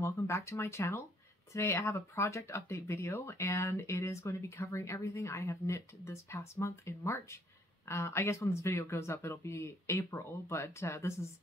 and welcome back to my channel. Today I have a project update video and it is going to be covering everything I have knit this past month in March. Uh, I guess when this video goes up it'll be April, but uh, this is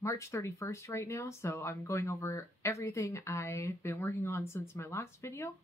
March 31st right now, so I'm going over everything I've been working on since my last video.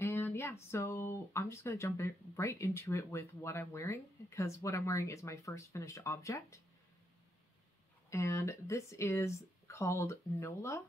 And yeah, so I'm just going to jump in, right into it with what I'm wearing, because what I'm wearing is my first finished object. And this is called Nola,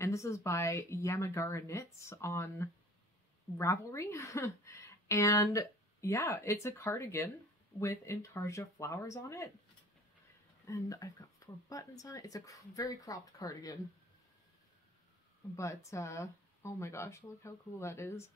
and this is by Yamagara Knits on Ravelry. and yeah, it's a cardigan with intarsia flowers on it. And I've got four buttons on it. It's a very cropped cardigan. But, uh, oh my gosh, look how cool that is.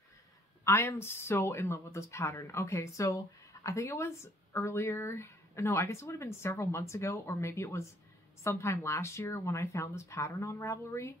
I am so in love with this pattern. Okay, so I think it was earlier, no, I guess it would have been several months ago, or maybe it was sometime last year when I found this pattern on Ravelry.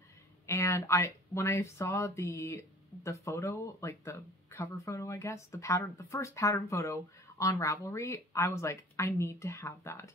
And I, when I saw the, the photo, like the cover photo, I guess, the pattern, the first pattern photo on Ravelry, I was like, I need to have that.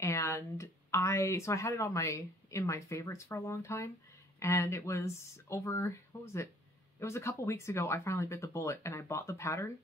And I, so I had it on my, in my favorites for a long time. And it was over, what was it? It was a couple weeks ago I finally bit the bullet and I bought the pattern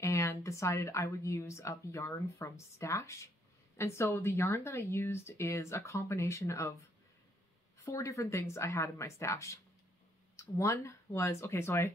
and decided I would use up yarn from Stash. And so the yarn that I used is a combination of four different things I had in my stash. One was, okay, so I,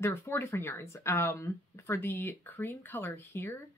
there were four different yarns. Um, for the cream color here,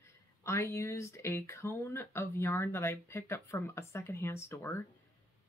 I used a cone of yarn that I picked up from a secondhand store,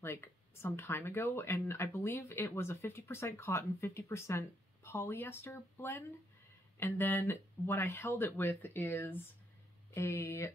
like some time ago, and I believe it was a 50% cotton, 50% polyester blend. And then what I held it with is a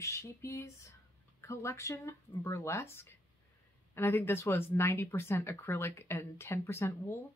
Sheepies collection, Burlesque. And I think this was 90% acrylic and 10% wool.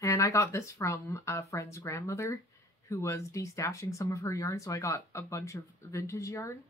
And I got this from a friend's grandmother who was destashing some of her yarn, so I got a bunch of vintage yarn.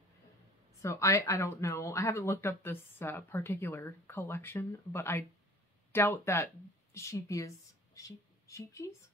So I, I don't know. I haven't looked up this uh, particular collection, but I doubt that Sheepies, Sheep, Sheepies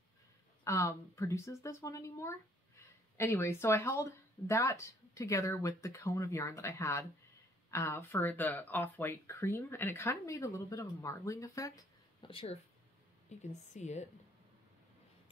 um, produces this one anymore. Anyway, so I held that together with the cone of yarn that I had uh, for the off-white cream, and it kind of made a little bit of a marling effect. Not sure if you can see it,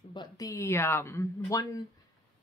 but the um, one,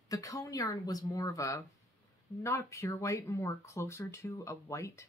the cone yarn was more of a, not a pure white, more closer to a white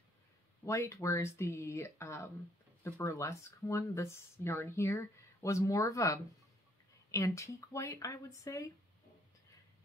white, whereas the um, the burlesque one, this yarn here, was more of a antique white, I would say.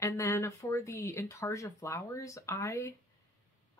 And then for the Intarsia flowers, I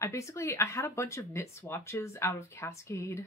I basically, I had a bunch of knit swatches out of Cascade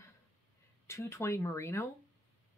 220 Merino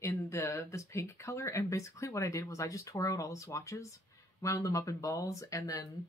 in the this pink color. And basically what I did was I just tore out all the swatches, wound them up in balls, and then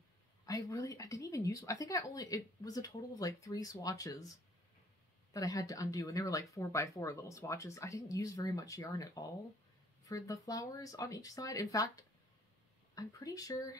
I really, I didn't even use, I think I only, it was a total of like three swatches that I had to undo. And they were like four by four little swatches. I didn't use very much yarn at all for the flowers on each side. In fact, I'm pretty sure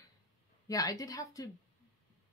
yeah, I did have to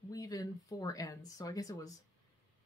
weave in four ends, so I guess it was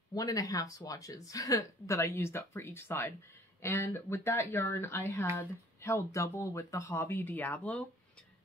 one and a half swatches that I used up for each side. And with that yarn, I had held double with the Hobbii Diablo.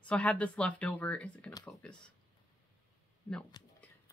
So I had this left over. Is it going to focus? No.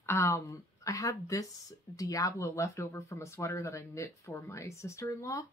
Um, I had this Diablo left over from a sweater that I knit for my sister-in-law.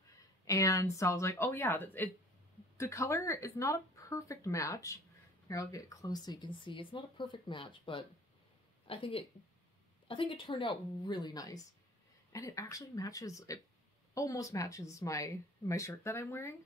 And so I was like, oh yeah, it, the color is not a perfect match, here, I'll get close so you can see. It's not a perfect match, but I think it I think it turned out really nice. And it actually matches it almost matches my my shirt that I'm wearing.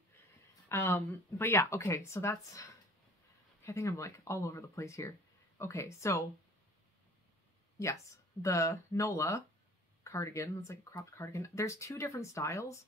Um, but yeah, okay, so that's I think I'm like all over the place here. Okay, so yes, the Nola cardigan, it's like a cropped cardigan. There's two different styles.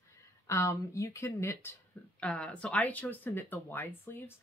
Um, you can knit, uh, so I chose to knit the wide sleeves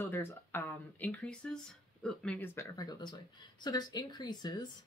so there's um, increases. Ooh, maybe it's better if I go this way. So there's increases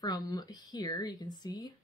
from here, you can see,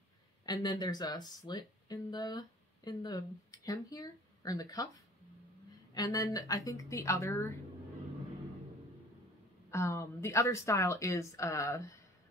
and then there's a slit in the in the hem here, or in the cuff. And then I think the other um, the other style is uh,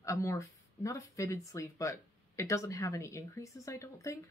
a more, not a fitted sleeve, but it doesn't have any increases, I don't think.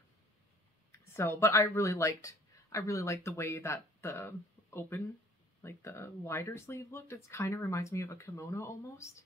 So, but I really liked, I really liked the way that the open like the wider sleeve looked. It kind of reminds me of a kimono almost.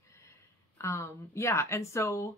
Um, yeah, and so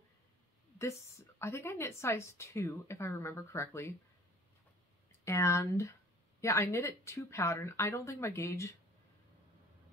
this, I think I knit size 2, if I remember correctly. And yeah, I knit it two pattern. I don't think my gauge,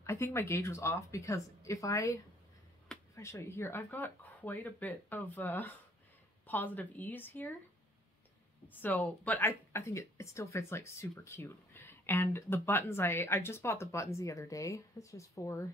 I think my gauge was off because if I, if I show you here, I've got quite a bit of uh, positive ease here. So, but I, I think it, it still fits like super cute. And the buttons, I, I just bought the buttons the other day. It's just for,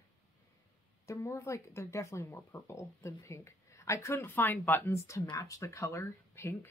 they're more of like, they're definitely more purple than pink. I couldn't find buttons to match the color pink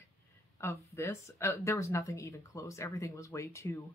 of this. Uh, there was nothing even close. Everything was way too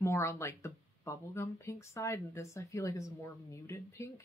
more on like the bubblegum pink side. And this I feel like is a more muted pink.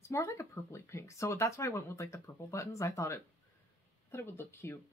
It's more like a purpley pink. So that's why I went with like the purple buttons. I thought it, I thought it would look cute.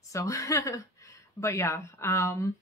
So, but yeah, um,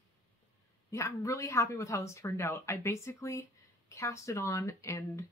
yeah, I'm really happy with how this turned out. I basically cast it on and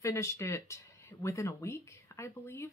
finished it within a week, I believe.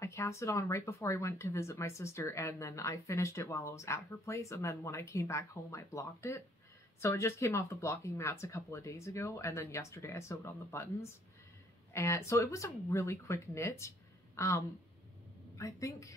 I cast it on right before I went to visit my sister and then I finished it while I was at her place and then when I came back home I blocked it. So it just came off the blocking mats a couple of days ago and then yesterday I sewed on the buttons. And so it was a really quick knit. Um, I think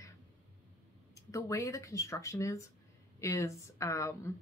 the way the construction is, is um,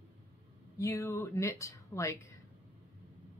you knit like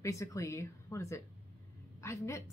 basically, what is it? I've knit,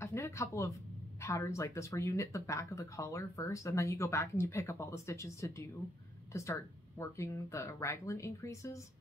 I've knit a couple of patterns like this where you knit the back of the collar first and then you go back and you pick up all the stitches to do to start working the raglan increases.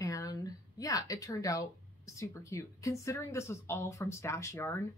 And yeah it turned out super cute. Considering this was all from stash yarn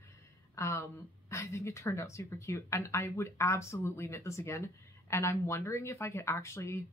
um i think it turned out super cute and i would absolutely knit this again. And i'm wondering if i could actually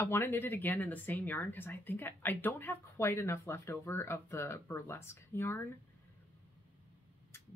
i want to knit it again in the same yarn because i think I, I don't have quite enough left over of the burlesque yarn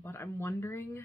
but i'm wondering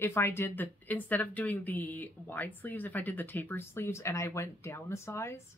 if I did the, instead of doing the wide sleeves, if I did the taper sleeves and I went down a size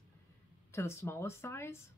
to the smallest size,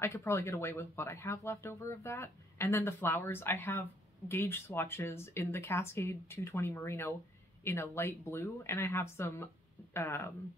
I could probably get away with what I have left over of that. And then the flowers, I have gauge swatches in the Cascade 220 Merino in a light blue, and I have some um,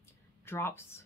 drops,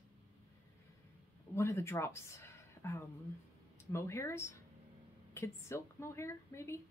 one of the drops, um, mohairs? Kids silk mohair, maybe?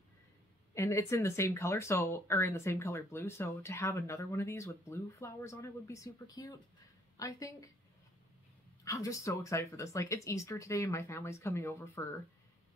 and it's in the same color so or in the same color blue so to have another one of these with blue flowers on it would be super cute I think I'm just so excited for this like it's Easter today and my family's coming over for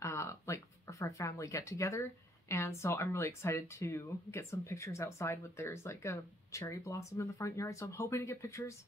uh like for a family get together and so I'm really excited to get some pictures outside with there's like a cherry blossom in the front yard so I'm hoping to get pictures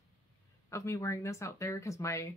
of me wearing this out there because my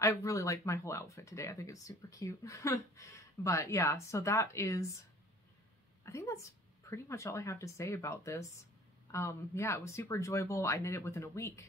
I really like my whole outfit today I think it's super cute but yeah so that is I think that's pretty much all I have to say about this. Um, yeah, it was super enjoyable. I knit it within a week.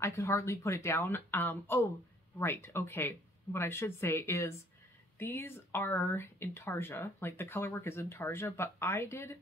I could hardly put it down. Um, oh, right. Okay. What I should say is these are Intarsia. Like the color work is Intarsia, but I did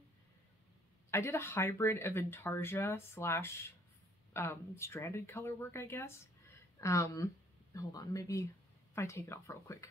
I did a hybrid of Intarsia slash um, stranded color work, I guess. Um, hold on, maybe if I take it off real quick.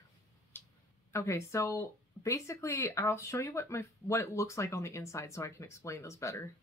Okay, so basically, I'll show you what my what it looks like on the inside so I can explain this better.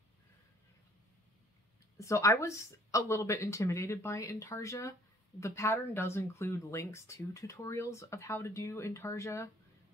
So I was a little bit intimidated by Intarsia. The pattern does include links to tutorials of how to do Intarsia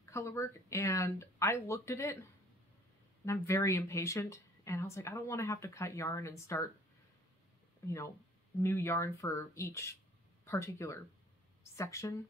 color work, and I looked at it, and I'm very impatient, and I was like, I don't want to have to cut yarn and start, you know, new yarn for each particular section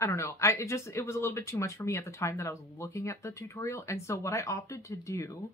I don't know. I it just it was a little bit too much for me at the time that I was looking at the tutorial. And so what I opted to do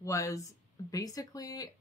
was basically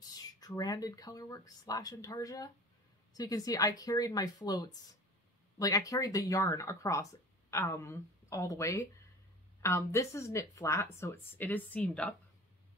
stranded colorwork slash intarsia. So you can see I carried my floats, like I carried the yarn across um, all the way. Um, this is knit flat, so it's it is seamed up.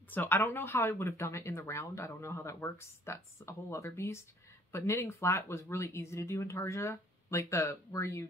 So I don't know how I would have done it in the round. I don't know how that works. That's a whole other beast. But knitting flat was really easy to do intarsia. like the where you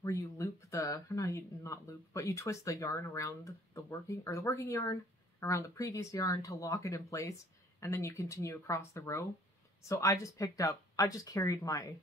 where you loop the not not loop but you twist the yarn around the working or the working yarn around the previous yarn to lock it in place and then you continue across the row so I just picked up I just carried my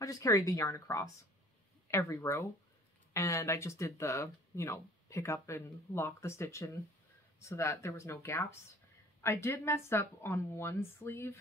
I just carried the yarn across every row and I just did the you know pick up and lock the stitch in so that there was no gaps I did mess up on one sleeve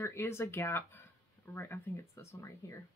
there is a gap right, I think it's this one right here.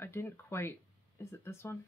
I didn't quite, is it this one?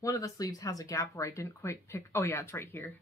One of the sleeves has a gap where I didn't quite pick, oh yeah, it's right here.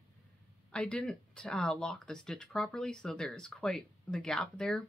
I didn't uh, lock the stitch properly, so there's quite the gap there.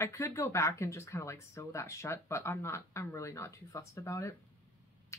I could go back and just kind of like sew that shut, but I'm not, I'm really not too fussed about it.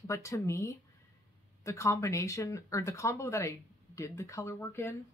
But to me, the combination, or the combo that I did the color work in,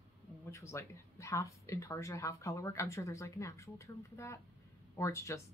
which was like half intarsia, half color work, I'm sure there's like an actual term for that, or it's just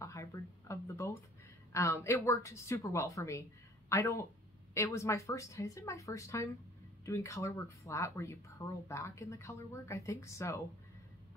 a hybrid of the both. Um, it worked super well for me. I don't, it was my first, is it my first time doing color work flat where you purl back in the color work? I think so.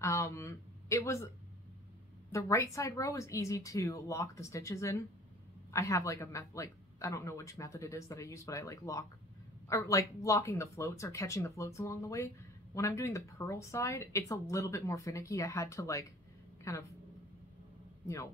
Um, it was, the right side row is easy to lock the stitches in. I have like a method, like, I don't know which method it is that I use, but I like lock, or like locking the floats or catching the floats along the way. When I'm doing the purl side, it's a little bit more finicky. I had to like kind of, you know,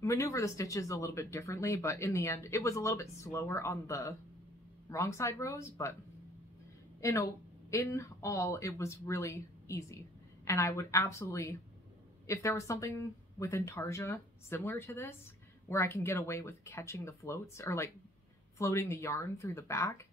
maneuver the stitches a little bit differently, but in the end, it was a little bit slower on the wrong side rows, but in, a, in all, it was really easy. And I would absolutely, if there was something with Intarsia similar to this, where I can get away with catching the floats or like floating the yarn through the back,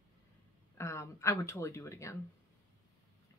um, I would totally do it again.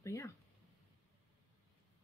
But yeah.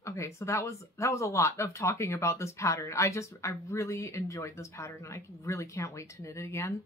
Okay, so that was that was a lot of talking about this pattern. I just I really enjoyed this pattern and I really can't wait to knit it again.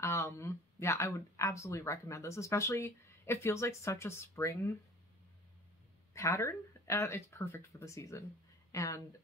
Um, yeah, I would absolutely recommend this, especially it feels like such a spring pattern. Uh, it's perfect for the season and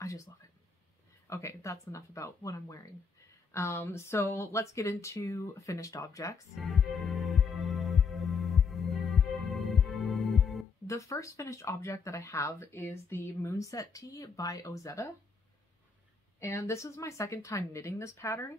I just love it. Okay, that's enough about what I'm wearing. Um, so let's get into finished objects. The first finished object that I have is the Moonset Tee by Ozetta. And this is my second time knitting this pattern.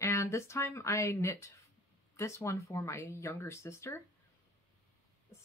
And this time I knit this one for my younger sister.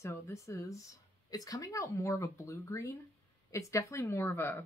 So this is, it's coming out more of a blue green. It's definitely more of a,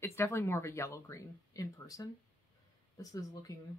it's definitely more of a yellow green in person. This is looking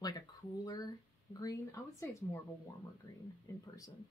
like a cooler green. I would say it's more of a warmer green in person.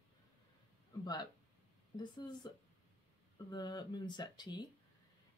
But this is the Moonset Tee.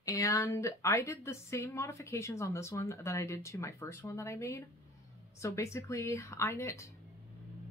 And I did the same modifications on this one that I did to my first one that I made. So basically, I knit,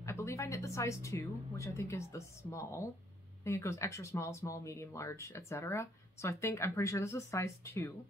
I believe I knit the size 2, which I think is the small. I think it goes extra small, small, medium, large, etc. So I think, I'm pretty sure this is size 2.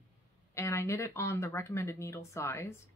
And I knit it on the recommended needle size.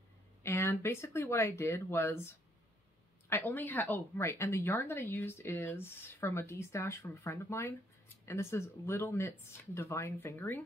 And basically what I did was I only had, oh, right, and the yarn that I used is from a D-stash from a friend of mine, and this is Little Knits Divine Fingering.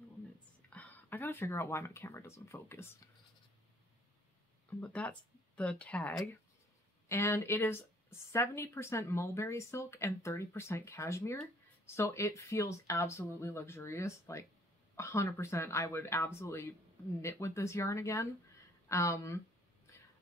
Little Knits, I gotta figure out why my camera doesn't focus. But that's the tag, and it is 70% mulberry silk and 30% cashmere, so it feels absolutely luxurious, like 100% I would absolutely knit with this yarn again. Um,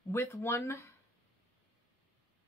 with one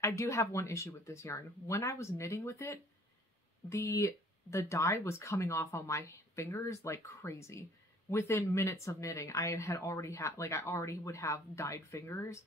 I do have one issue with this yarn. When I was knitting with it, the the dye was coming off on my fingers like crazy. Within minutes of knitting, I had already had, like I already would have dyed fingers.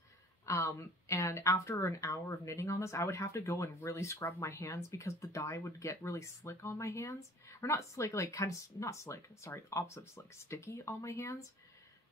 Um, and after an hour of knitting on this, I would have to go and really scrub my hands because the dye would get really slick on my hands. Or not slick, like kind of, not slick, sorry, opposite of slick, sticky on my hands.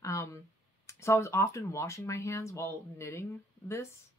Um, so I was often washing my hands while knitting this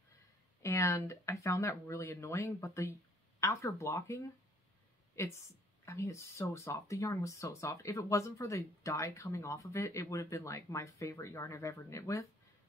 and I found that really annoying, but the after blocking, it's, I mean, it's so soft. The yarn was so soft. If it wasn't for the dye coming off of it, it would have been like my favorite yarn I've ever knit with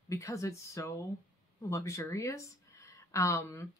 because it's so luxurious. Um,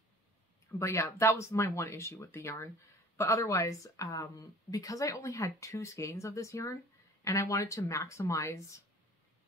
but yeah, that was my one issue with the yarn. But otherwise, um, because I only had two skeins of this yarn and I wanted to maximize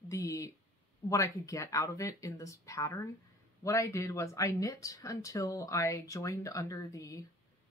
the what I could get out of it in this pattern, what I did was I knit until I joined under the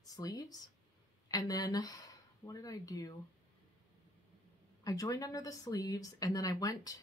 sleeves. And then, what did I do? I joined under the sleeves and then I went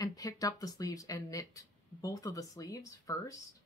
and picked up the sleeves and knit both of the sleeves first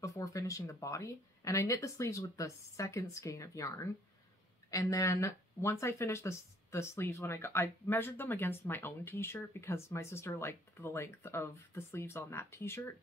before finishing the body. And I knit the sleeves with the second skein of yarn. And then once I finished the, the sleeves, when I got, I measured them against my own t-shirt because my sister liked the length of the sleeves on that t-shirt.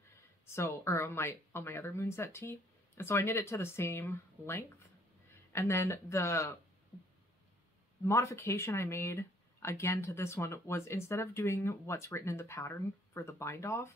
So, or on my, on my other Moonset tee. And so I knit it to the same length. And then the modification I made again to this one was instead of doing what's written in the pattern for the bind off,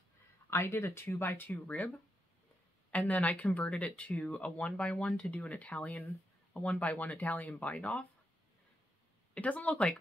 I did a two by two rib and then I converted it to a one by one to do an Italian, a one by one Italian bind off. It doesn't look like,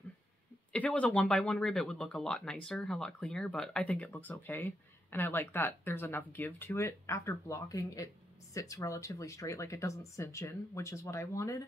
if it was a one by one rib, it would look a lot nicer, a lot cleaner, but I think it looks okay. And I like that there's enough give to it. After blocking, it sits relatively straight, like it doesn't cinch in, which is what I wanted.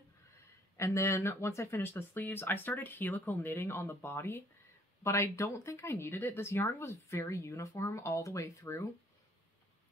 And then once I finished the sleeves, I started helical knitting on the body, but I don't think I needed it. This yarn was very uniform all the way through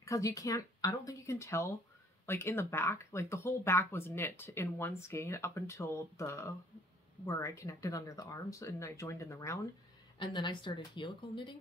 because you can't, I don't think you can tell like in the back, like the whole back was knit in one skein up until the, where I connected under the arms and I joined in the round. And then I started helical knitting.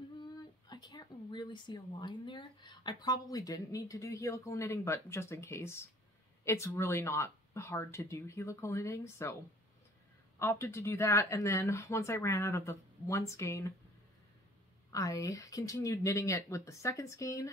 Mm, I can't really see a line there. I probably didn't need to do helical knitting, but just in case, it's really not hard to do helical knitting, so opted to do that. And then once I ran out of the one skein, I continued knitting it with the second skein.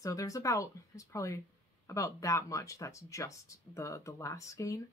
So there's about, there's probably about that much that's just the, the last skein,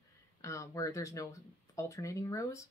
uh, where there's no alternating rows.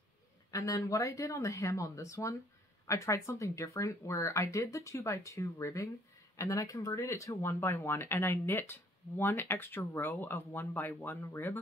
And then what I did on the hem on this one, I tried something different where I did the two by two ribbing and then I converted it to one by one and I knit one extra row of one by one rib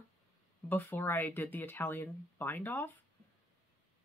before I did the Italian bind off.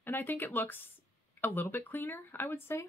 And I think it looks a little bit cleaner, I would say.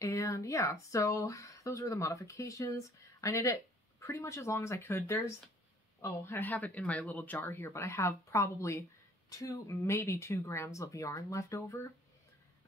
And yeah, so those are the modifications. I knit it pretty much as long as I could. There's, oh, I have it in my little jar here, but I have probably two, maybe two grams of yarn left over.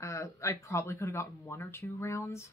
Uh, I probably could have gotten one or two rounds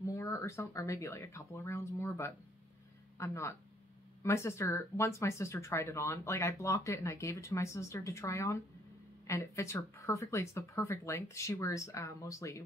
more or some, or maybe like a couple of rounds more, but I'm not. My sister, once my sister tried it on, like I blocked it and I gave it to my sister to try on, and it fits her perfectly. It's the perfect length. She wears uh, mostly,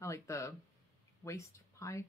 I like the waist high,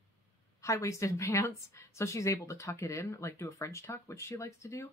high-waisted pants, so she's able to tuck it in, like do a French tuck, which she likes to do.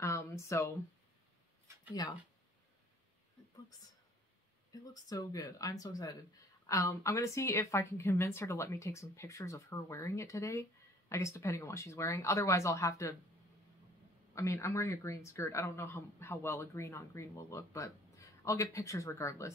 Um, so, yeah, it looks, it looks so good. I'm so excited. Um, I'm going to see if I can convince her to let me take some pictures of her wearing it today. I guess depending on what she's wearing. Otherwise, I'll have to... I mean, I'm wearing a green skirt. I don't know how, how well a green on green will look, but I'll get pictures regardless.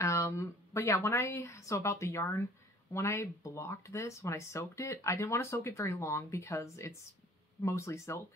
Um, but yeah, when I... So about the yarn, when I blocked this, when I soaked it, I didn't want to soak it very long because it's mostly silk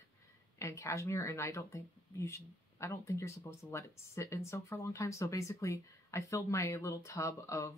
and cashmere, and I don't think you should... I don't think you're supposed to let it sit and soak for a long time. So basically, I filled my little tub of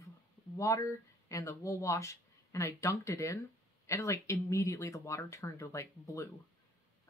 water and the wool wash and I dunked it in and like immediately the water turned to like blue.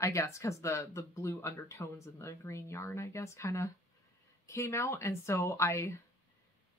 I guess because the the blue undertones in the green yarn I guess kind of came out and so I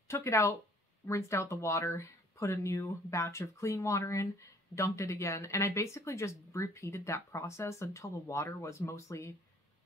took it out, rinsed out the water, put a new batch of clean water in, dunked it again, and I basically just repeated that process until the water was mostly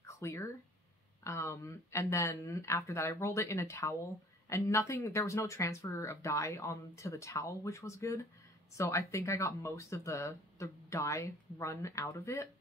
clear. Um, and then after that I rolled it in a towel and nothing, there was no transfer of dye onto the towel, which was good. So I think I got most of the, the dye run out of it.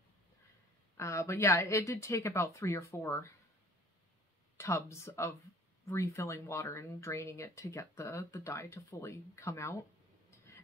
Uh, but yeah, it did take about three or four tubs of refilling water and draining it to get the, the dye to fully come out.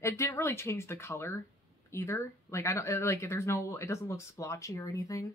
It didn't really change the color either. Like, I don't, like, there's no, it doesn't look splotchy or anything.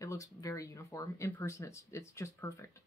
It looks very uniform. In person, it's, it's just perfect.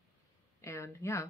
And yeah,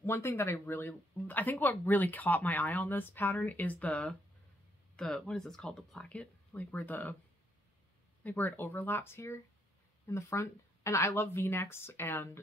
one thing that I really, I think what really caught my eye on this pattern is the, the, what is this called? The placket? Like where the, like where it overlaps here in the front. And I love v-necks and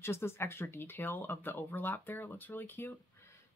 just this extra detail of the overlap there It looks really cute.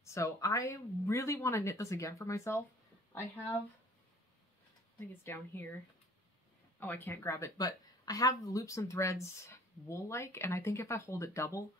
So I really want to knit this again for myself. I have, I think it's down here. Oh, I can't grab it, but I have loops and threads wool-like, and I think if I hold it double,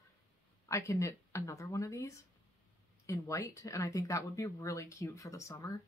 I can knit another one of these in white, and I think that would be really cute for the summer.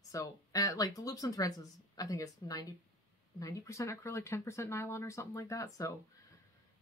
So, uh, like, the loops and threads is, I think it's 90, 90% acrylic, 10% nylon or something like that, so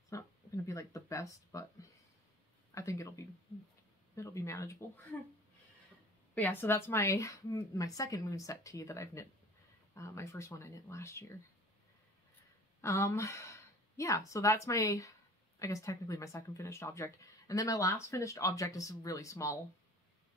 it's not going to be, like, the best, but I think it'll be, it'll be manageable. but yeah, so that's my, my second moonset tee that I've knit. Uh, my first one I knit last year. Um, yeah, so that's my I guess technically my second finished object. And then my last finished object is really small,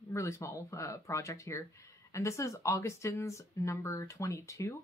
really small uh, project here. And this is Augustin's number 22.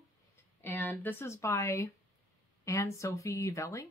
And this is by Anne Sophie Velling.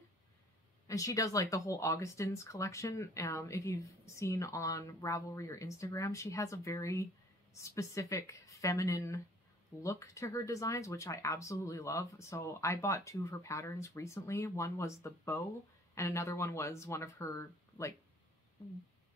And she does like the whole Augustin's collection. Um, if you've seen on Ravelry or Instagram, she has a very specific feminine look to her designs, which I absolutely love. So I bought two of her patterns recently. One was the bow and another one was one of her like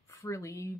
frilly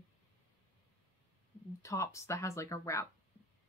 tops that has like a wrap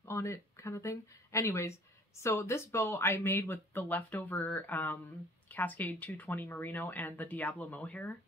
on it kind of thing. Anyways, so this bow I made with the leftover um, Cascade 220 Merino and the Diablo Mohair.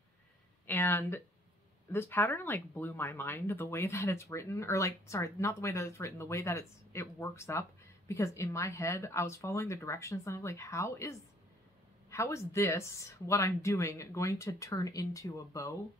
And this pattern like blew my mind the way that it's written or like sorry not the way that it's written the way that it's it works up because in my head I was following the directions and I was like how is how is this what I'm doing going to turn into a bow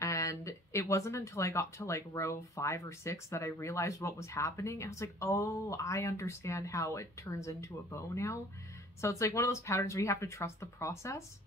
and it wasn't until I got to like row five or six that I realized what was happening. I was like, oh, I understand how it turns into a bow now. So it's like one of those patterns where you have to trust the process.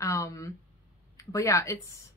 Um, but yeah, it's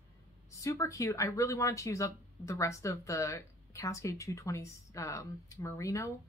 super cute. I really wanted to use up the rest of the Cascade 220 um, Merino.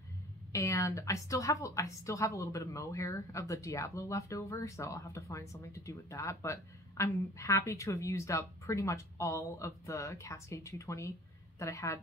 And I still have I still have a little bit of mohair of the Diablo left over, so I'll have to find something to do with that. But I'm happy to have used up pretty much all of the Cascade 220 that I had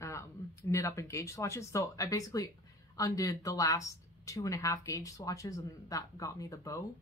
um, knit up in gauge swatches. So I basically undid the last two and a half gauge swatches and that got me the bow.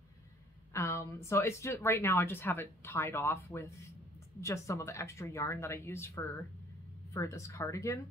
Um, so it's just, right now I just have it tied off with just some of the extra yarn that I used for, for this cardigan.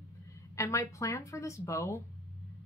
And my plan for this bow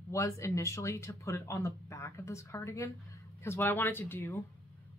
was initially to put it on the back of this cardigan because what I wanted to do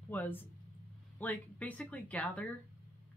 was like basically gather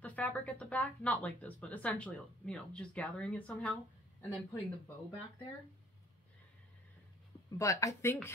the fabric at the back, not like this, but essentially, you know, just gathering it somehow and then putting the bow back there. But I think,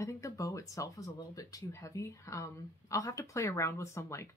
I think the bow itself is a little bit too heavy. Um, I'll have to play around with some like,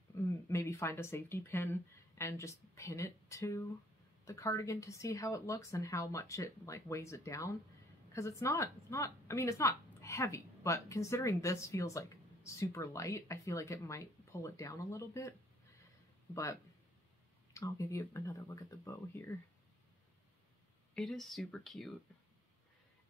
maybe find a safety pin and just pin it to the cardigan to see how it looks and how much it like weighs it down. Cause it's not, it's not, I mean, it's not heavy, but considering this feels like super light, I feel like it might pull it down a little bit. But I'll give you another look at the bow here. It is super cute.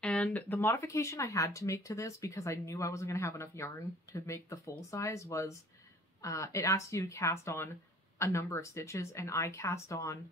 And the modification I had to make to this, because I knew I wasn't going to have enough yarn to make the full size, was uh, it asked you to cast on a number of stitches, and I cast on,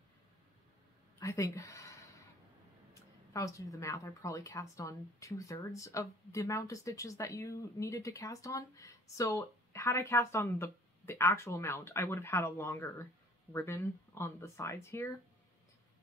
I think, if I was to do the math, I probably cast on two-thirds of the amount of stitches that you needed to cast on. So had I cast on the the actual amount, I would have had a longer ribbon on the sides here.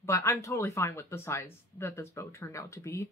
But I'm totally fine with the size that this bow turned out to be.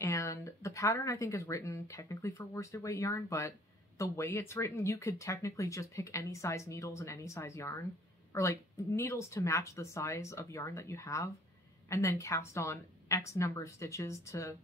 And the pattern I think is written technically for worsted weight yarn, but the way it's written, you could technically just pick any size needles and any size yarn. Or like needles to match the size of yarn that you have. And then cast on X number of stitches to,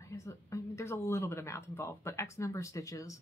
I guess, I mean, there's a little bit of math involved, but X number of stitches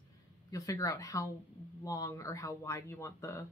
you'll figure out how long or how wide you want the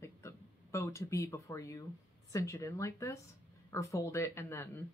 like the bow to be before you cinch it in like this or fold it and then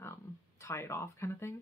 um, tie it off kind of thing.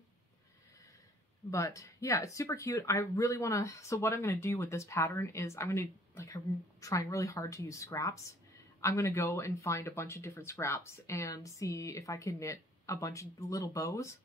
But yeah, it's super cute. I really want to, so what I'm going to do with this pattern is I'm going to, like I'm trying really hard to use scraps. I'm going to go and find a bunch of different scraps and see if I can knit a bunch of little bows,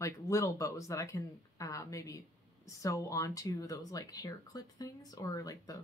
like little bows that I can uh, maybe sew onto those like hair clip things or like the,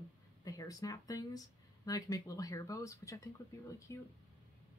the hair snap things. And then I can make little hair bows, which I think would be really cute.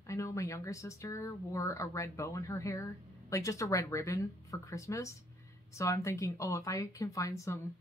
I know my younger sister wore a red bow in her hair, like just a red ribbon for Christmas. So I'm thinking, oh, if I can find some,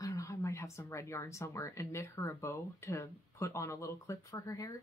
I don't know, I might have some red yarn somewhere and knit her a bow to put on a little clip for her hair.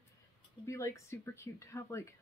It'd be like super cute to have like,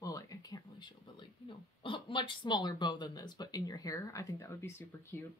well, like I can't really show, but like, you know, a much smaller bow than this, but in your hair. I think that would be super cute.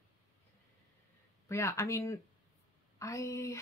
But yeah, I mean, I,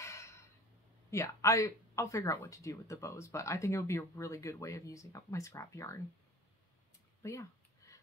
yeah, I, I'll figure out what to do with the bows, but I think it would be a really good way of using up my scrap yarn. But yeah,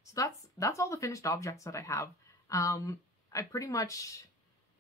so that's, that's all the finished objects that I have. Um, I pretty much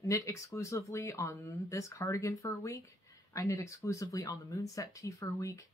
knit exclusively on this cardigan for a week. I knit exclusively on the moonset tee for a week.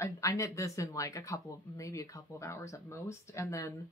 I, I knit this in like a couple of, maybe a couple of hours at most. And then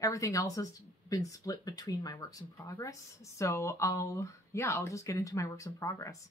everything else has been split between my works in progress. So I'll, yeah, I'll just get into my works in progress.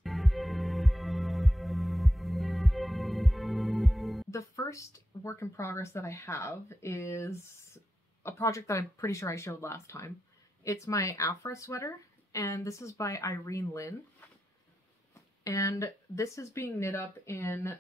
The first work in progress that I have is a project that I'm pretty sure I showed last time. It's my Afra sweater, and this is by Irene Lin. And this is being knit up in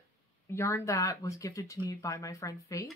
yarn that was gifted to me by my friend Faith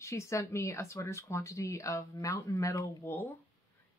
she sent me a sweater's quantity of Mountain Meadow wool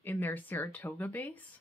in their Saratoga base.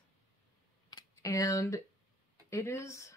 And it is,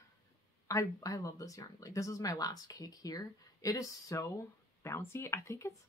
I, I love this yarn. Like this is my last cake here. It is so bouncy. I think it's,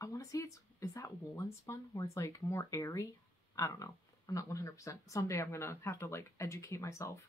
I want to say it's, is that woolen spun where it's like more airy? I don't know. I'm not 100%. Someday I'm going to have to like educate myself,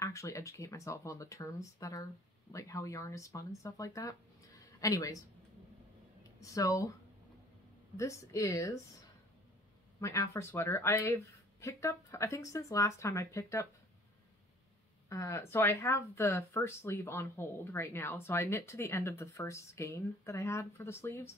actually educate myself on the terms that are like how yarn is spun and stuff like that. Anyways, so this is my Afra sweater. I've picked up, I think since last time I picked up, uh, so I have the first sleeve on hold right now. So I knit to the end of the first skein that I had for the sleeves.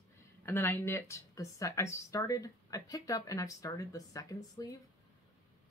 And then I knit the set, I started, I picked up and I've started the second sleeve.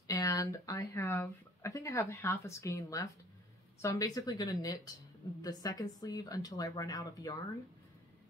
And I have, I think I have half a skein left. So I'm basically going to knit the second sleeve until I run out of yarn.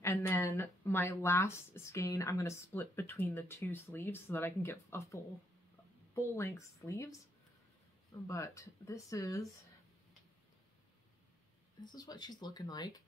And then my last skein, I'm going to split between the two sleeves so that I can get a full, full length sleeves. But this is, this is what she's looking like.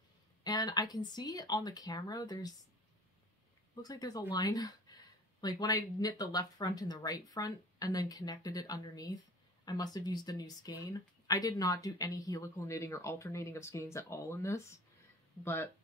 And I can see on the camera, there's, looks like there's a line, like when I knit the left front and the right front and then connected it underneath, I must have used a new skein. I did not do any helical knitting or alternating of skeins at all in this, but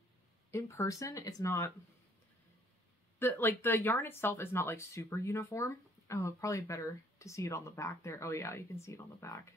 in person, it's not the like the yarn itself is not like super uniform. Oh, probably better to see it on the back there. Oh yeah, you can see it on the back.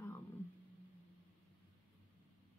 Um,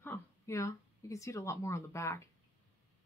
huh, yeah, you can see it a lot more on the back.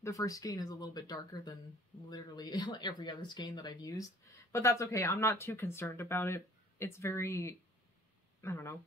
The first skein is a little bit darker than literally every other skein that I've used, but that's okay. I'm not too concerned about it. It's very, I don't know,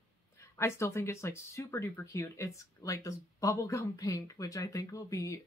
I still think it's like super duper cute. It's like this bubblegum pink, which I think will be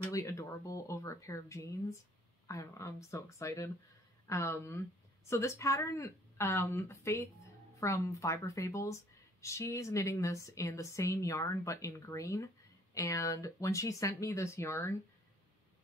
really adorable over a pair of jeans. I am so excited. Um, so this pattern, um, Faith from Fiber Fables, she's knitting this in the same yarn but in green. And when she sent me this yarn,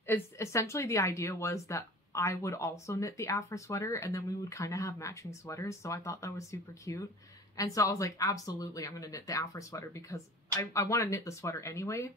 it's essentially the idea was that I would also knit the Afra sweater and then we would kind of have matching sweaters. So I thought that was super cute. And so I was like, absolutely, I'm going to knit the Afra sweater because I, I want to knit the sweater anyway.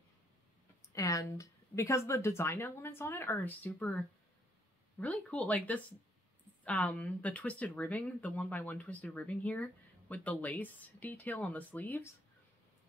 And because the design elements on it are super, really cool. Like this, um, the twisted ribbing, the one by one twisted ribbing here with the lace detail on the sleeves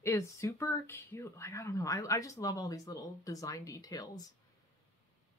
is super cute. Like, I don't know. I, I just love all these little design details.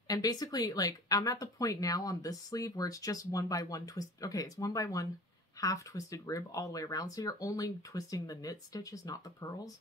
And basically, like, I'm at the point now on this sleeve where it's just one by one twist. Okay, it's one by one half twisted rib all the way around. So you're only twisting the knit stitches, not the purls.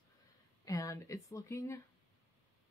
And it's looking,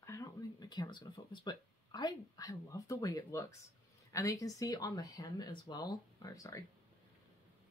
I don't think my camera's going to focus, but I, I love the way it looks. And then you can see on the hem as well, or sorry,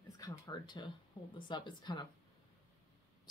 it's kind of hard to hold this up. It's kind of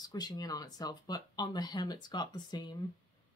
squishing in on itself, but on the hem it's got the same,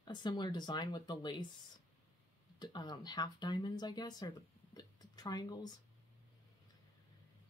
a similar design with the lace um, half diamonds, I guess, or the, the, the triangles.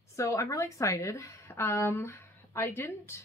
So I'm really excited. Um, I didn't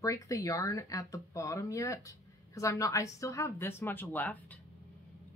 break the yarn at the bottom yet because I'm not, I still have this much left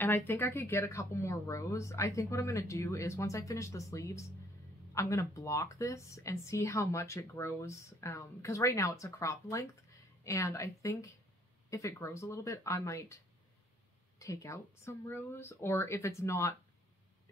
and I think I could get a couple more rows. I think what I'm going to do is once I finish the sleeves, I'm to block this and see how much it grows because um, right now it's a crop length and I think if it grows a little bit, I might take out some rows or if it's not,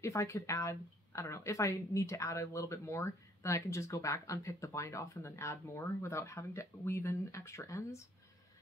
if I could add, I don't know, if I need to add a little bit more, then I can just go back, unpick the bind off, and then add more without having to weave in extra ends.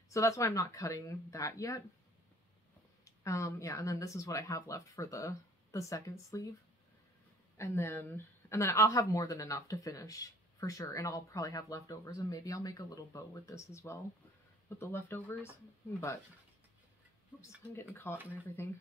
So that's why I'm not cutting that yet. Um, yeah, and then this is what I have left for the, the second sleeve. And then, and then I'll have more than enough to finish for sure. And I'll probably have leftovers and maybe I'll make a little bow with this as well with the leftovers. But, oops, I'm getting caught and everything.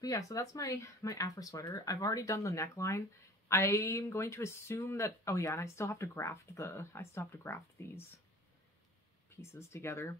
But yeah, so that's my, my Afra sweater. I've already done the neckline. I'm going to assume that, oh yeah, and I still have to graft the, I still have to graft these pieces together.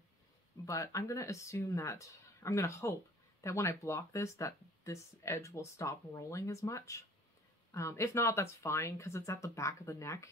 But I'm going to assume that, I'm going to hope that when I block this, that this edge will stop rolling as much. Um, if not, that's fine because it's at the back of the neck.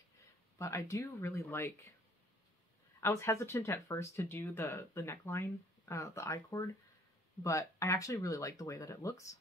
But I do really like, I was hesitant at first to do the, the neckline, uh, the I-cord, but I actually really like the way that it looks.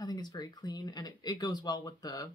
I think it's very clean and it, it goes well with the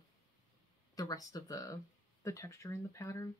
the rest of the the texture in the pattern.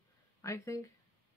I think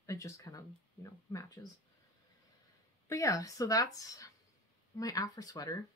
it just kind of, you know, matches. But yeah, so that's my Afra sweater.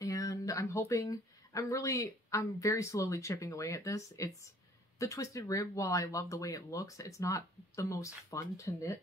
And I'm hoping, I'm really, I'm very slowly chipping away at this. It's, the twisted rib, while I love the way it looks, it's not the most fun to knit.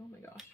Oh my gosh.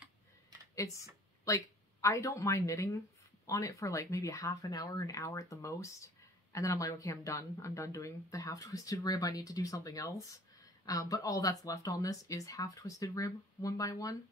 It's like, I don't mind knitting on it for like maybe a half an hour, an hour at the most. And then I'm like, okay, I'm done. I'm done doing the half twisted rib. I need to do something else. Um, but all that's left on this is half twisted rib one by one.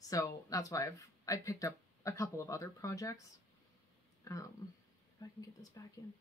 So that's why I've I picked up a couple of other projects. Um, if I can get this back in.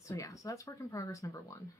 So yeah, so that's work in progress number one.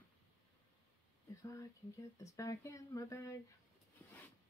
If I can get this back in my bag.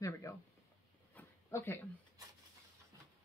There we go. Okay.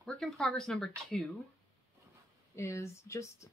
Work in progress number two is just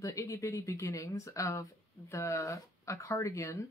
the itty bitty beginnings of the a cardigan,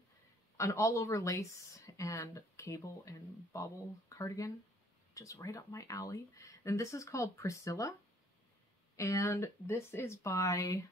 an all over lace and cable and bobble cardigan, just right up my alley. And this is called Priscilla. And this is by,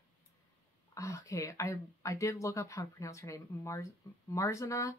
okay, I I did look up how to pronounce her name, Mars, Marzena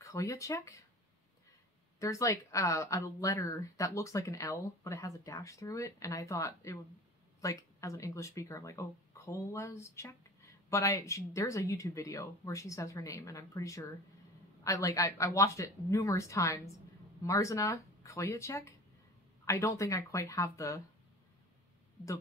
Kołaczek. There's like a, a letter that looks like an L, but it has a dash through it. And I thought it would, like, as an English speaker, I'm like, oh, Kolazchek? But I, she, there's a YouTube video where she says her name, and I'm pretty sure, I like, I, I watched it numerous times. Marzena Kołaczek? I don't think I quite have the the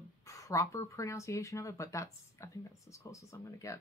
proper pronunciation of it, but that's I think that's as close as I'm gonna get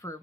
for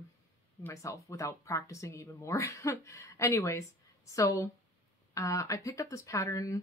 myself without practicing even more. Anyways, so uh, I picked up this pattern.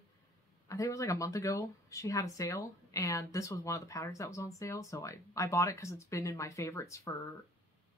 I think it was like a month ago. She had a sale, and this was one of the patterns that was on sale. So I I bought it because it's been in my favorites for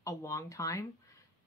a long time.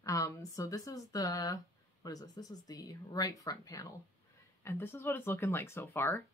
Um, so this is the what is this? This is the right front panel, and this is what it's looking like so far.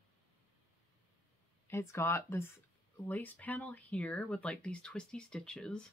It's got this lace panel here with like these twisty stitches.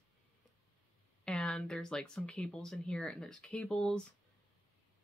And there's like some cables in here and there's cables.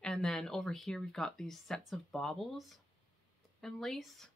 And then over here we've got these sets of baubles and lace.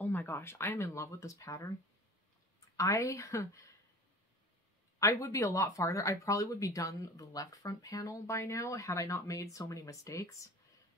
Oh my gosh, I am in love with this pattern. I I would be a lot farther. I probably would be done the left front panel by now had I not made so many mistakes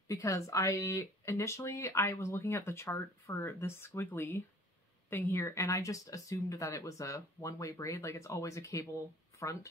because I initially I was looking at the chart for this squiggly thing here and I just assumed that it was a one-way braid like it's always a cable front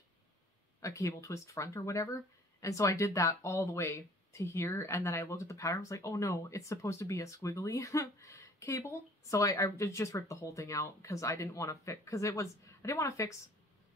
a cable twist front or whatever. And so I did that all the way to here and then I looked at the pattern I was like oh no it's supposed to be a squiggly cable. So I, I just ripped the whole thing out because I didn't want to fix because it was I didn't want to fix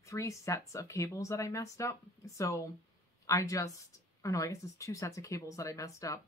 three sets of cables that I messed up. So I just oh no I guess it's two sets of cables that I messed up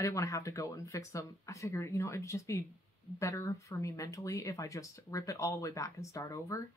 I didn't want to have to go and fix them. I figured, you know, it'd just be better for me mentally if I just rip it all the way back and start over.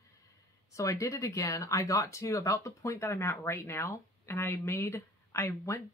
So I did it again. I got to about the point that I'm at right now, and I made, I went,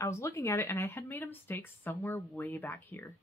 I was looking at it, and I had made a mistake somewhere way back here.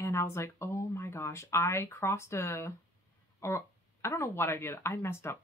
And I was like, oh my gosh, I crossed a, or I don't know what I did. I messed up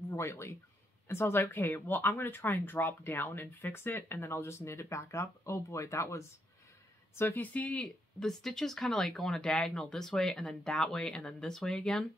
royally. And so I was like, okay, well, I'm going to try and drop down and fix it, and then I'll just knit it back up. Oh boy, that was... So if you see, the stitches kind of like go on a diagonal this way, and then that way, and then this way again.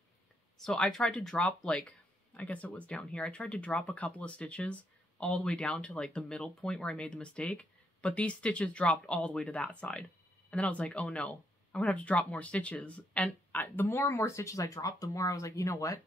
So I tried to drop, like, I guess it was down here. I tried to drop a couple of stitches all the way down to, like, the middle point where I made the mistake. But these stitches dropped all the way to that side. And then I was like, oh no, I'm to have to drop more stitches. And I, the more and more stitches I dropped, the more I was like, you know what?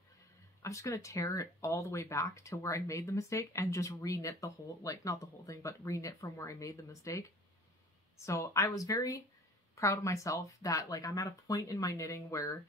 I'm just going to tear it all the way back to where I made the mistake and just re-knit the whole, like not the whole thing, but re-knit from where I made the mistake. So I was very proud of myself that like I'm at a point in my knitting where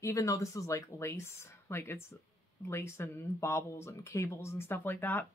even though this is like lace, like it's lace and baubles and cables and stuff like that,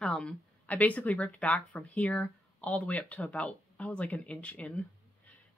um, I basically ripped back from here all the way up to about, I was like an inch in.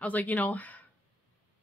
I was like, you know,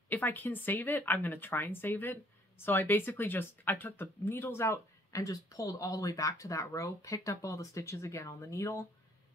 if I can save it, I'm going to try and save it so I basically just, I took the needles out and just pulled all the way back to that row, picked up all the stitches again on the needle,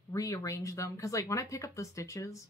rearranged them. Because like when I pick up the stitches,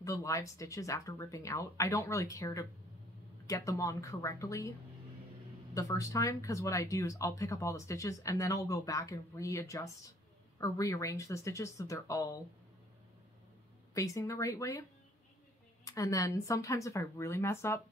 the live stitches after ripping out, I don't really care to get them on correctly the first time because what I do is I'll pick up all the stitches and then I'll go back and readjust or rearrange the stitches so they're all facing the right way. And then sometimes if I really mess up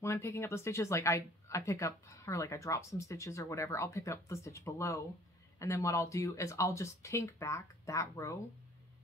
when I'm picking up the stitches, like I I pick up, or like I drop some stitches or whatever, I'll pick up the stitch below. And then what I'll do is I'll just tink back that row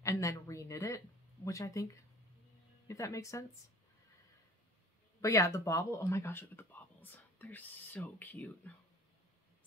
and then re-knit it, which I think, if that makes sense. But yeah, the bobble, oh my gosh, look at the bobbles. They're so cute.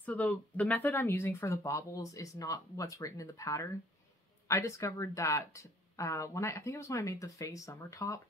So the the method I'm using for the baubles is not what's written in the pattern. I discovered that uh, when I, I think it was when I made the Faye Summer top,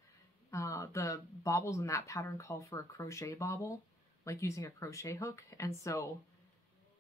uh, the baubles in that pattern call for a crochet bauble, like using a crochet hook. And so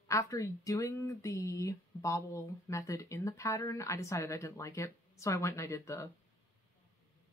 after doing the bauble method in the pattern, I decided I didn't like it. So I went and I did the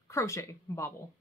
crochet bauble.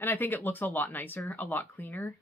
And I think it looks a lot nicer, a lot cleaner.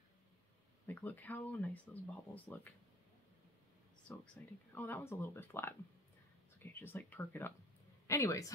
Like, look how nice those baubles look. So exciting. Oh, that one's a little bit flat. It's okay, just like perk it up. Anyways,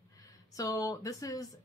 so this is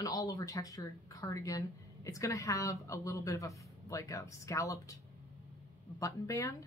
an all over textured cardigan. It's gonna have a little bit of a, like a scalloped button band.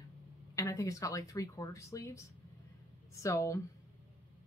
And I think it's got like three quarter sleeves. So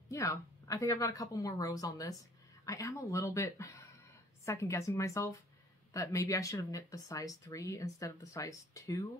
yeah, I think I've got a couple more rows on this. I am a little bit second guessing myself that maybe I should have knit the size 3 instead of the size 2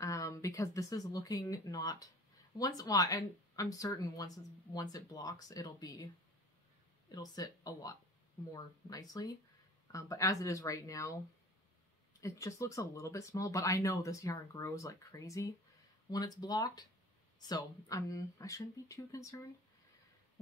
um, because this is looking not once well and I'm certain once it's, once it blocks it'll be it'll sit a lot more nicely um, but as it is right now it just looks a little bit small but I know this yarn grows like crazy when it's blocked so I'm I shouldn't be too concerned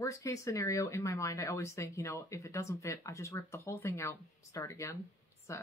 worst case scenario in my mind, I always think, you know, if it doesn't fit, I just rip the whole thing out, start again. So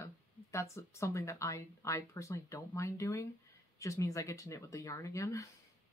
that's something that I, I personally don't mind doing. It just means I get to knit with the yarn again.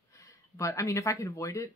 but I mean, if I could avoid it,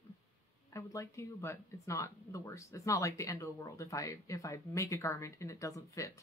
I would like to, but it's not the worst. It's not like the end of the world if I if I make a garment and it doesn't fit.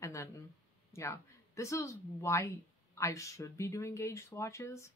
And then yeah, this is why I should be doing gauge swatches.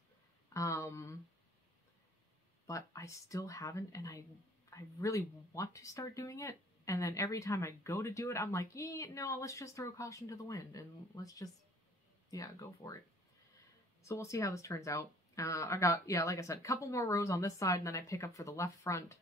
Um but I still haven't and I I really want to start doing it. And then every time I go to do it, I'm like, yeah, no, let's just throw caution to the wind and let's just, yeah, go for it. So we'll see how this turns out. Uh, I got, yeah, like I said, a couple more rows on this side and then I pick up for the left front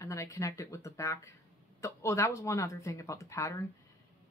and then I connect it with the back. The, oh, that was one other thing about the pattern.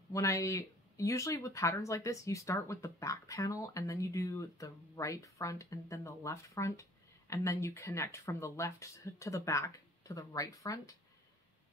When I, usually with patterns like this, you start with the back panel and then you do the right front and then the left front and then you connect from the left to the back to the right front.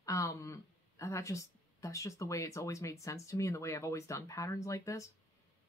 Um, that just that's just the way it's always made sense to me and the way I've always done patterns like this.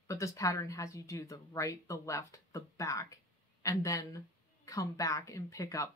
But this pattern has you do the right, the left, the back, and then come back and pick up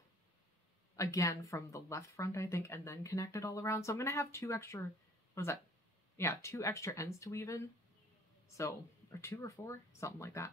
again from the left front, I think, and then connect it all around. So I'm going to have two extra, what was that? Yeah, two extra ends to weave in. So, or two or four, something like that.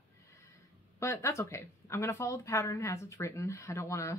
But that's okay. I'm going to follow the pattern as it's written. I don't want to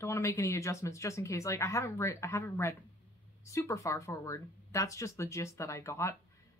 don't want to make any adjustments just in case. Like I haven't read I haven't read super far forward. That's just the gist that I got.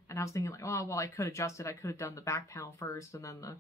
And I was thinking like, oh well I could adjust it. I could have done the back panel first and then the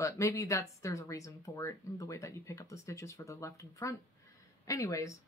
but maybe that's there's a reason for it, the way that you pick up the stitches for the left and front. Anyways,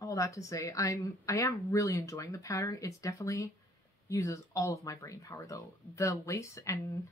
all that to say, I'm I am really enjoying the pattern. It's definitely uses all of my brain power though. The lace and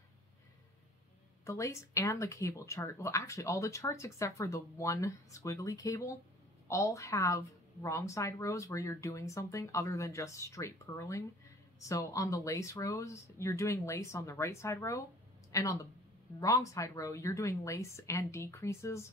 the lace and the cable chart, well actually all the charts except for the one squiggly cable, all have wrong side rows where you're doing something other than just straight purling. So on the lace rows, you're doing lace on the right side row, and on the wrong side row, you're doing lace and decreases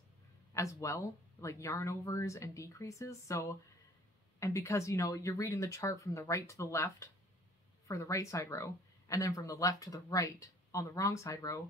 as well, like yarn overs and decreases. So, and because, you know, you're reading the chart from the right to the left for the right side row, and then from the left to the right on the wrong side row,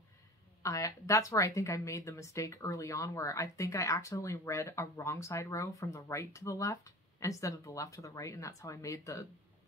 I that's where I think I made the mistake early on where I think I accidentally read a wrong side row from the right to the left instead of the left to the right and that's how I made the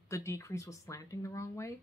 the decrease was slanting the wrong way.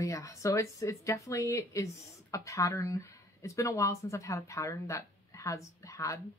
But yeah, so it's it's definitely is a pattern. It's been a while since I've had a pattern that has had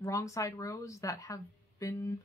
wrong side rows that have been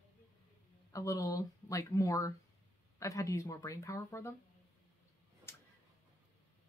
a little like more I've had to use more brain power for them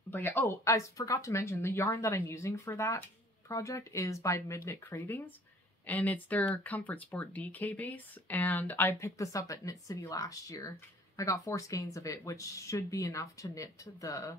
but yeah, oh, I forgot to mention the yarn that I'm using for that project is by Midknit Cravings, and it's their Comfort Sport DK base, and I picked this up at Knit City last year. I got four skeins of it, which should be enough to knit the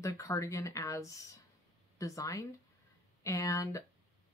the cardigan as designed. And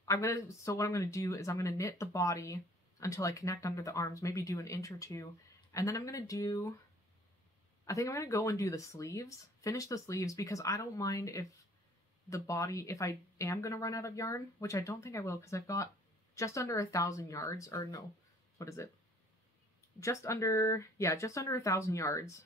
I'm gonna, so what I'm gonna do is I'm gonna knit the body until I connect under the arms, maybe do an inch or two, and then I'm gonna do I think I'm going to go and do the sleeves, finish the sleeves, because I don't mind if the body, if I am going to run out of yarn, which I don't think I will, because I've got just under a thousand yards, or no, what is it? Just under, yeah, just under a thousand yards.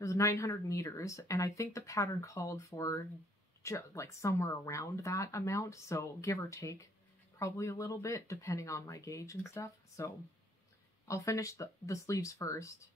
It was 900 meters, and I think the pattern called for like somewhere around that amount. So give or take probably a little bit depending on my gauge and stuff. So I'll finish the, the sleeves first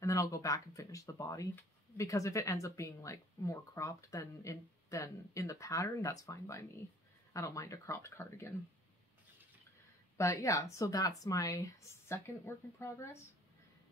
and then I'll go back and finish the body because if it ends up being like more cropped than in than in the pattern, that's fine by me. I don't mind a cropped cardigan. But yeah, so that's my second work in progress.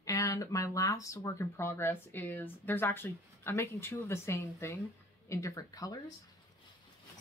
And my last work in progress is, there's actually, I'm making two of the same thing in different colors.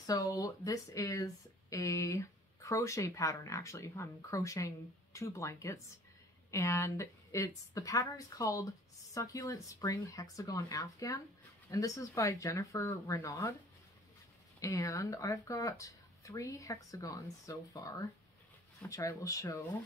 So this is a crochet pattern actually. I'm crocheting two blankets and it's, the pattern is called Succulent Spring Hexagon Afghan. And this is by Jennifer Renaud. And I've got three hexagons so far, which I will show.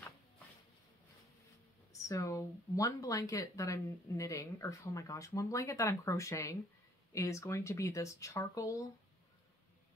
So one blanket that I'm knitting, or oh my gosh, one blanket that I'm crocheting is going to be this charcoal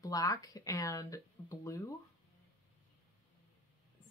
black and blue.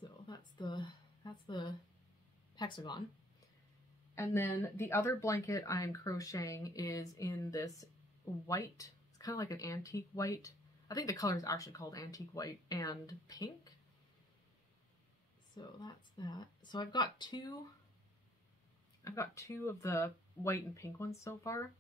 So that's the, that's the hexagon. And then the other blanket I'm crocheting is in this white, it's kind of like an antique white. I think the color is actually called antique white and pink. So that's that. So I've got two, I've got two of the white and pink ones so far.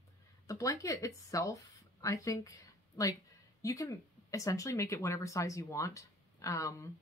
The blanket itself, I think, like, you can essentially make it whatever size you want. Um,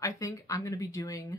I think I'm going to be doing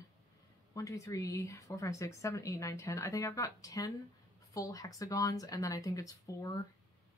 1, 2, 3, 4, 5, 6, 7, 8, 9, 10. I think I've got 10 full hexagons, and then I think it's four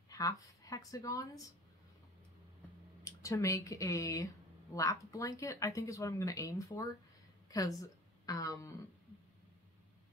half hexagons to make a lap blanket, I think is what I'm going to aim for, because um,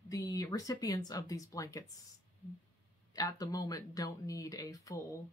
the recipients of these blankets at the moment don't need a full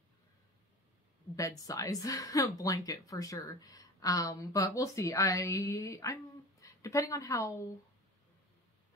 bed size blanket for sure. Um, but we'll see. I I'm depending on how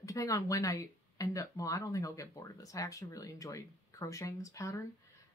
depending on when I end up well, I don't think I'll get bored of this. I actually really enjoyed crocheting this pattern.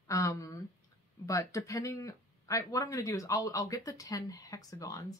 Um, but depending I what I'm gonna do is I'll I'll get the 10 hexagons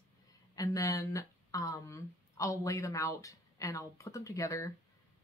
and then um I'll lay them out and I'll put them together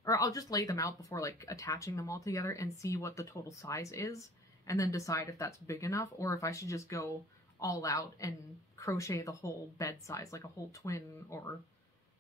or I'll just lay them out before like attaching them all together and see what the total size is and then decide if that's big enough or if I should just go all out and crochet the whole bed size, like a whole twin or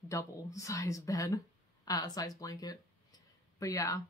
double size bed, uh, size blanket. But yeah,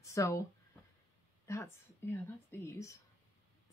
so that's, yeah, that's these.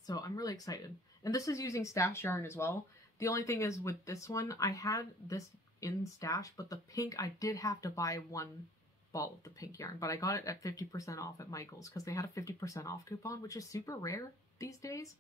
So I'm really excited. And this is using stash yarn as well. The only thing is with this one, I had this in stash, but the pink, I did have to buy one ball of the pink yarn, but I got it at 50% off at Michael's because they had a 50% off coupon, which is super rare these days.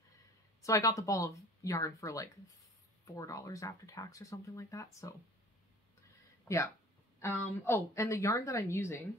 So I got the ball of yarn for like $4 after tax or something like that. So yeah. Um, oh, and the yarn that I'm using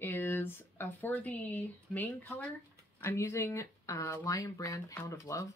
is uh, for the main color, I'm using uh, Lion Brand Pound of Love.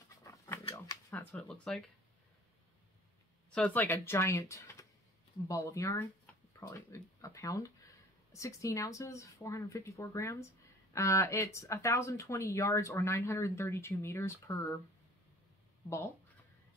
There we go. That's what it looks like. So it's like a giant ball of yarn, probably a pound. 16 ounces, 454 grams. Uh, it's 1,020 yards or 932 meters per ball.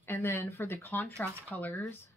And then for the contrast colors,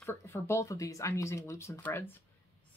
for, for both of these, I'm using loops and threads.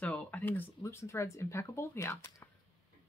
So I think this loops and threads impeccable. Yeah.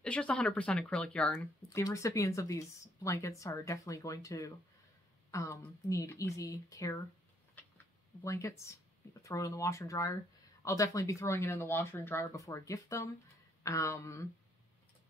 It's just 100% acrylic yarn. The recipients of these blankets are definitely going to um, need easy care blankets. Throw it in the washer and dryer. I'll definitely be throwing it in the washer and dryer before I gift them. Um,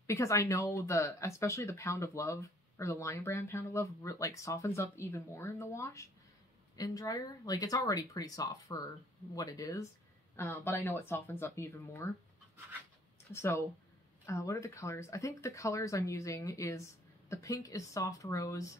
because I know the, especially the Pound of Love, or the Lion Brand Pound of Love, like softens up even more in the wash and dryer. Like it's already pretty soft for what it is, uh, but I know it softens up even more. So, uh, what are the colors? I think the colors I'm using is, the pink is Soft Rose,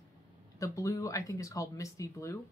the blue I think is called Misty Blue,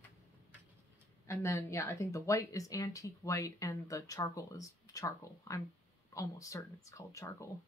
and then, yeah, I think the white is antique white and the charcoal is charcoal. I'm almost certain it's called charcoal.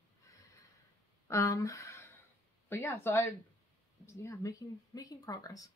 Um, but yeah, so I, yeah, making, making progress.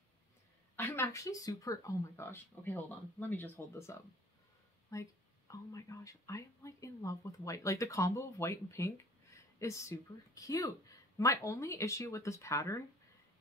I'm actually super, oh my gosh. Okay, hold on. Let me just hold this up. Like, oh my gosh, I am like in love with white. Like the combo of white and pink is super cute. My only issue with this pattern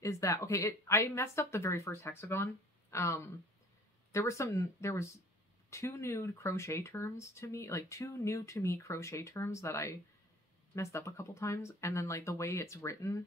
is that, okay, it I messed up the very first hexagon. Um, there was some, there was two new crochet terms to me, like two new to me crochet terms that I messed up a couple times. And then like the way it's written,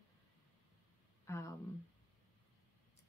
um,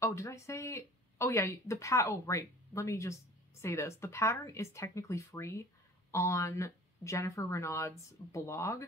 oh, did I say? Oh yeah, the pat. Oh right. Let me just say this: the pattern is technically free on Jennifer Renaud's blog,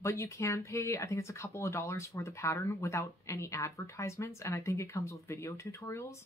but you can pay. I think it's a couple of dollars for the pattern without any advertisements, and I think it comes with video tutorials.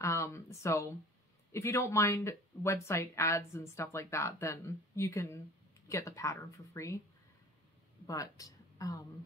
Um, so if you don't mind website ads and stuff like that, then you can get the pattern for free. But um,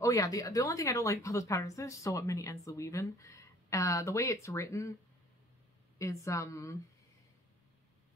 oh yeah, the the only thing I don't like about those patterns, there's so many ends to weave in. Uh, the way it's written is um.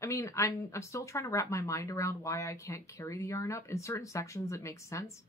I mean, I'm I'm still trying to wrap my mind around why I can't carry the yarn up. In certain sections it makes sense,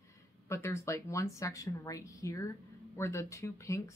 but there's like one section right here where the two pinks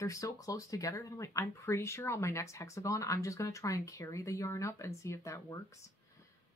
they're so close together that I'm like, I'm pretty sure on my next hexagon, I'm just going to try and carry the yarn up and see if that works.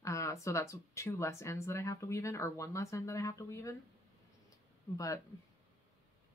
Uh, so that's two less ends that I have to weave in, or one less end that I have to weave in. But,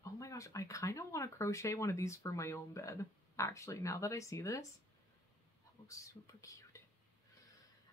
oh my gosh, I kind of want to crochet one of these for my own bed, actually, now that I see this. That looks super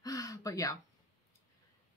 cute. but yeah,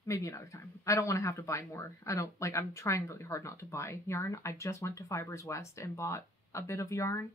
maybe another time. I don't want to have to buy more. I don't, like, I'm trying really hard not to buy yarn. I just went to Fibres West and bought a bit of yarn.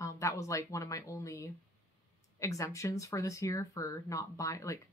Um, that was like one of my only exemptions for this year for not buy like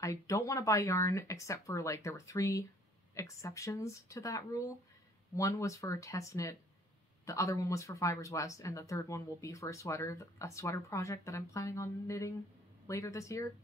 I don't want to buy yarn except for like there were three exceptions to that rule. One was for a test knit, the other one was for Fibres West, and the third one will be for a sweater, a sweater project that I'm planning on knitting later this year.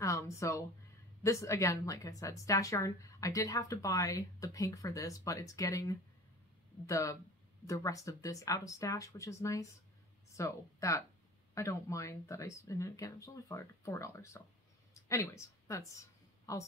Um, so this again, like I said, stash yarn. I did have to buy the pink for this, but it's getting the the rest of this out of stash, which is nice. So that, I don't mind that I, and again, it was only $4. So anyways, that's, I'll,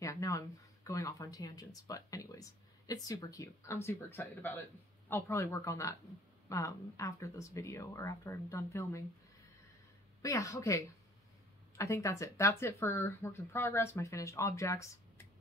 yeah, now I'm going off on tangents, but anyways, it's super cute. I'm super excited about it. I'll probably work on that um, after this video or after I'm done filming. But yeah, okay. I think that's it. That's it for works in progress, my finished objects.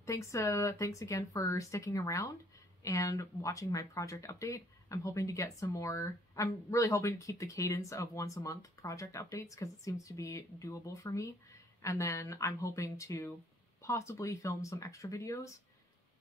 Thanks, uh, thanks again for sticking around and watching my project update. I'm hoping to get some more, I'm really hoping to keep the cadence of once a month project updates because it seems to be doable for me. And then I'm hoping to possibly film some extra videos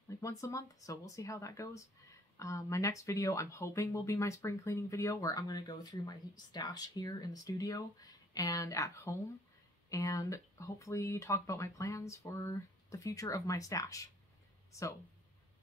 like once a month. So we'll see how that goes. Um, my next video I'm hoping will be my spring cleaning video where I'm going to go through my stash here in the studio and at home and hopefully talk about my plans for the future of my stash. So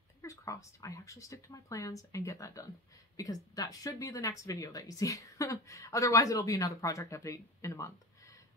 fingers crossed I actually stick to my plans and get that done because that should be the next video that you see. Otherwise, it'll be another project update in a month.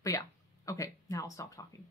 But yeah, okay, now I'll stop talking.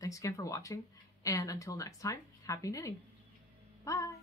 Thanks again for watching, and until next time, happy knitting. Bye!